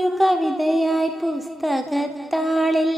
ഒരു കവിതയായി പുസ്തകത്താളിൽ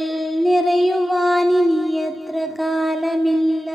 നിറയുവാനിനി എത്ര കാലമില്ല.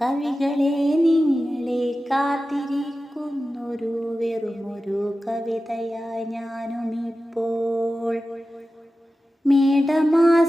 കവികളെ നിങ്ങളെ കാത്തിരിക്കുന്നൊരു വെറുമൊരു കവിതയായി ഞാനും ഇപ്പോൾ മേടമാസത്തെ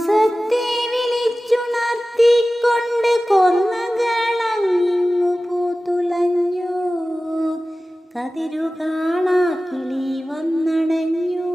കതിരു കാണാ കിളി വന്നണഞ്ഞു.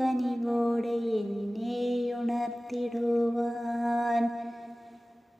കനിവോടെ എന്നെ ഉണർത്തിടുവാൻ.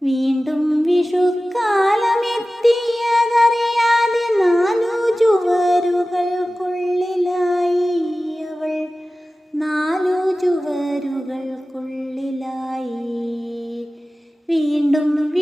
വീണ്ടും വിഷുക്കാലമെത്തിയതറിയാതെ നാലു ചുവരുകൾക്കുള്ളിലായി അവൾ. നാലു ചുവരുകൾക്കുള്ളിലായി. വീണ്ടും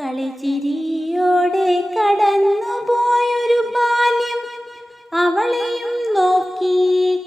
കളിച്ചിരിയോടെ കടന്നുപോയൊരു ബാല്യം അവളെയും നോക്കി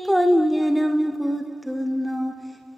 കൊഞ്ഞനം കുത്തുന്നു.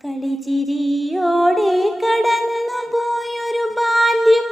കടന്നു കടന്നുപോയൊരു ബാല്യം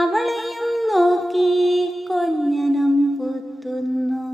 അവളെയും നോക്കി കൊഞ്ഞനം കുത്തുന്നു.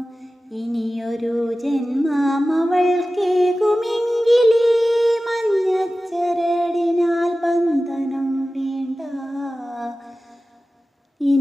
ഇനിയൊരു ജന്മം അവൾക്കേകുമെങ്കിൽ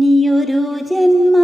ഇനിയൊരു ജന്മ.